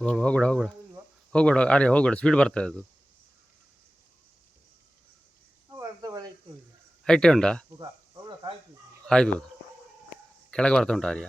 ಹೋಗ್ ಹೋಗ್ಬೇಡ ಹೋಗ್ಬೇಡ. ಹೋಗ್ಬೇಡ ಅರೆ ಹೋಗ್ಬೇಡ ಸ್ಪೀಡ್ ಬರ್ತದೆ ಅದು ಹೈಟೇ ಉಂಟಾ? ಆಯ್ತು ಕೆಳಗೆ ಬರ್ತಾ ಉಂಟಾ ಆರ್ಯ?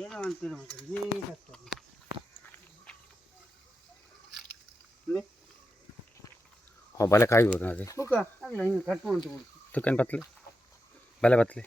ಏನು ಅಂತೀರ ಮತ್ತೆ ಇದೇ ಕಷ್ಟ ಹೋ ಬಲೆ ಕಾಯ್ಬೋದು ಅದೇ ಬುಕ್ಕ ಅಲ್ಲ ಹಿಂಗೆ ಕಟ್ಕೊಂಡು ಕೊಡು. ತುಕ್ಕನ್ ಬತ್ಲೆ? ಬಲೆ ಬತ್ಲೆ?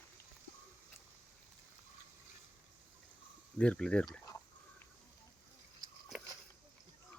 ದೀರ್ಪ್ಲೆ ದೀರ್ಪ್ಲೆ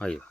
ಅಯ್ಯೋ.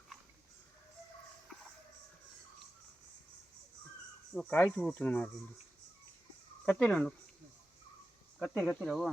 ಕಾಯ್ತು ಮಾಡಿ ಕತ್ತಿರ ಉಂಟು ಕತ್ತಿರ ಕತ್ತಿರ ಅವು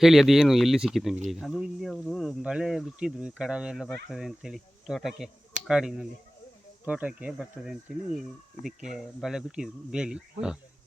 ಹೇಳಿ ಅದು ಏನು ಎಲ್ಲಿ ಸಿಕ್ಕಿತ್ತು ನಿಮಗೆ ಅದು ಇಲ್ಲಿ ಅವರು ಬಳೆ ಬಿಟ್ಟಿದ್ರು ಈ ಕಡವೆ ಎಲ್ಲ ಬರ್ತದೆ ಅಂತೇಳಿ ತೋಟಕ್ಕೆ. ಕಾಡಿನಲ್ಲಿ ತೋಟಕ್ಕೆ ಬರ್ತದೆ ಅಂತೇಳಿ ಇದಕ್ಕೆ ಬಲೆ ಬಿಟ್ಟಿದ್ರು ಬೇಲಿ.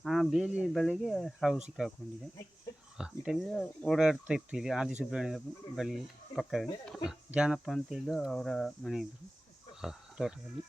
ಆ ಬೇಲಿ ಬಲೆಗೆ ಹಾವು ಸಿಕ್ಕಾಕೊಂಡಿದೆ. ಇದೆಲ್ಲ ಓಡಾಡ್ತಾ ಇತ್ತು ಇಲ್ಲಿ ಆದಿ ಸುಬ್ರಹ್ಮಣ್ಯ ಬಳಿ ಪಕ್ಕದಲ್ಲಿ. ಜಾನಪ್ಪ ಅಂತೇಳಿ ಅವರ ಮನೆ ಇದ್ದರು. ತೋಟದಲ್ಲಿ.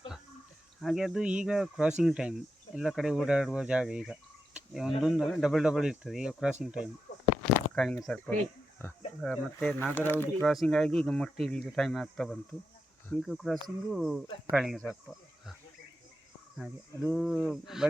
ಹಾಗೆ ಅದು ಈಗ ಕ್ರಾಸಿಂಗ್ ಟೈಮ್ ಎಲ್ಲ ಕಡೆ ಓಡಾಡುವ ಜಾಗ ಈಗ. ಒಂದೊಂದು ಡಬಲ್ ಡಬಲ್ ಇರ್ತದೆ ಈಗ ಕ್ರಾಸಿಂಗ್ ಟೈಮ್ ಕಾಳಿಂಗ ಸರ್ಪ. ಮತ್ತು ನಾಗರಾವತಿ ಕ್ರಾಸಿಂಗ್ ಆಗಿ ಈಗ ಮೊಟ್ಟೆ ಈಗ ಟೈಮ್ ಆಗ್ತಾ ಬಂತು. ಈಗ ಕ್ರಾಸಿಂಗು ಕಾಳಿಂಗ ಸರ್ಪ ಹಾಗೆ ಅದು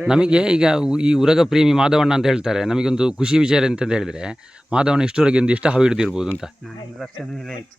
ನಮಗೆ ಈಗ ಉ- ಈ ಉರಗ ಪ್ರೇಮಿ ಮಾಧವಣ್ಣ ಅಂತ ಹೇಳ್ತಾರೆ. ನಮಗೊಂದು ಖುಷಿ ವಿಚಾರ ಅಂತ ಹೇಳಿದ್ರೆ ಮಾಧವಣ್ಣ ಇಷ್ಟರವರೆಗೆ ಒಂದು ಇಷ್ಟು ಹಾವು ಹಿಡಿದಿರ್ಬೋದು ಅಂತ.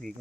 ಈಗ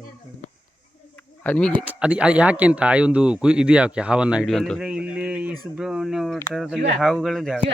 ಅದು ನಿಮಗೆ ಅದು ಯಾ- ಯಾಕೆ ಅಂತ ಆ ಒಂದು ಕು- ಇದು ಯಾಕೆ ಹಾವನ್ನು ಹಿಡಿಯುವಂಥ ಹೇಳಿದ್ರೆ ಇಲ್ಲಿ ಈ ಸುಬ್ರಹ್ಮಣ್ಯ ವಠಾರದಲ್ಲಿ ಹಾವುಗಳ ಜಾಗ.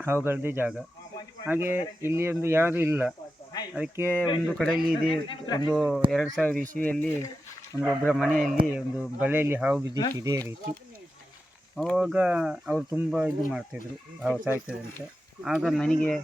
ಹಾವುಗಳದ್ದೇ ಜಾಗ. ಹಾಗೆ ಇಲ್ಲಿ ಒಂದು ಯಾರು ಇಲ್ಲ. ಅದಕ್ಕೆ ಒಂದು ಕಡೆಯಲ್ಲಿ ಇದೆ, ಒಂದು ಎರಡು ಸಾವಿರ ಇಸ್ವಿಯಲ್ಲಿ ಒಂದು ಒಬ್ಬರ ಮನೆಯಲ್ಲಿ ಒಂದು ಬಳೆಯಲ್ಲಿ ಹಾವು ಬಿದ್ದಿತ್ತು ಇದೇ ರೀತಿ. ಆವಾಗ ಅವರು ತುಂಬ ಇದು ಮಾಡ್ತಿದ್ರು, ಹಾವು ಸಾಯ್ತದೆ ಅಂತ ಆಗ ನನಗೆ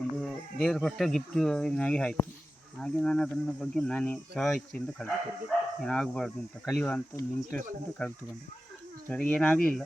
ಒಂದು ದೇವರು ಕೊಟ್ಟ ಗಿಫ್ಟಿನಾಗಿ ಆಯಿತು. ಹಾಗೆ ನಾನು ಅದನ್ನ ಬಗ್ಗೆ ನಾನೇ ಸಹ ಇಚ್ಛೆಯಿಂದ ಕಲಿತೆ. ಏನಾಗಬಾರ್ದು ಅಂತ, ಕಲಿಯುವ ಅಂತ, ಒಂದು ಇಂಟ್ರೆಸ್ಟ್ ಅಂತ ಕಲಿತುಕೊಂಡೆ. ಅಷ್ಟವರೆಗೆ ಏನಾಗಲಿಲ್ಲ.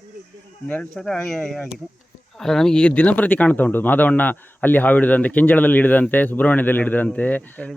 ಒಂದೆರಡು ಸಲ ಆಗಿ- ಆಗಿದೆ. ಅಲ್ಲ ನಮಗೆ ಈಗ ದಿನಪ್ರತಿ ಕಾಣ್ತಾ ಉಂಟು. ಮಾಧವಣ್ಣ ಅಲ್ಲಿ ಹಾವು ಹಿಡಿದಂತೆ ಕೆಂಜಳದಲ್ಲಿ ಹಿಡಿದಂತೆ ಸುಬ್ರಹ್ಮಣ್ಯದಲ್ಲಿ ಹಿಡಿದಂತೆ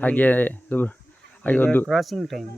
ಹಾಗೆ ಹಾಗೆ ಒಂದು ಕ್ರಾಸಿಂಗ್ ಟೈಮ್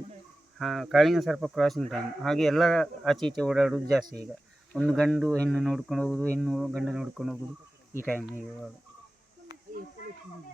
ಕಾಳಿನ ಸರ್ಪ ಕ್ರಾಸಿಂಗ್ ಟೈಮ್ ಹಾಗೆ ಎಲ್ಲ ಆಚೆ ಈಚೆ ಓಡಾಡೋದು ಜಾಸ್ತಿ ಈಗ. ಒಂದು ಗಂಡು ಹೆಣ್ಣು ನೋಡ್ಕೊಂಡು ಹೋಗುದು ಹೆಣ್ಣು ಗಂಡು ನೋಡ್ಕೊಂಡು ಹೋಗುದು ಈ ಟೈಮ್ ಇವಾಗ.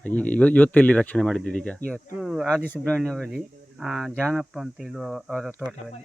ಈಗ ಇವ- ಇವತ್ತು ಎಲ್ಲಿ ರಕ್ಷಣೆ ಮಾಡಿದ್ದೀರಿ ಈಗ? ಇವತ್ತು ಆದಿ ಸುಬ್ರಹ್ಮಣ್ಯ ಬಳಿ ಆ, ಜಾನಪ್ಪ ಅಂತ ಹೇಳುವ ಅವರ ತೋಟದಲ್ಲಿ.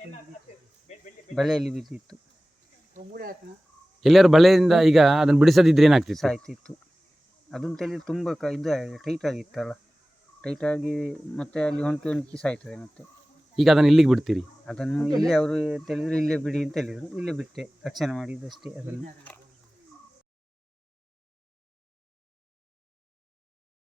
ಬಲೆಯಲ್ಲಿ ಬಿದ್ದಿತ್ತು. ಎಲ್ಲರೂ ಬಳೆಯಿಂದ ಈಗ ಅದನ್ನು ಬಿಡಿಸದಿದ್ರೆ ಏನಾಗ್ತಿತ್ತು? ಸಾಯ್ತಿತ್ತು. ಅದನ್ನ ತಲೆ ತುಂಬ ಕ ಇದು ಟೈಟ್ ಆಗಿತ್ತಲ್ಲ. ಟೈಟ್ ಆಗಿ ಮತ್ತೆ ಅಲ್ಲಿ ಹೊಣಕಿ ಹೊಣಕಿ ಸಾಯ್ತದೆ ಮತ್ತೆ. ಈಗ ಅದನ್ನು ಇಲ್ಲಿಗೆ ಬಿಡ್ತೀರಿ? ಅದನ್ನು ಇಲ್ಲಿ ಅವರು ತಿಳಿದ್ರು ಇಲ್ಲೇ ಬಿಡಿ ಅಂತ ಹೇಳಿದರು. ಇಲ್ಲೇ ಬಿಟ್ಟೆ. ರಕ್ಷಣೆ ಮಾಡಿದ್ದಷ್ಟೇ ಅದನ್ನು.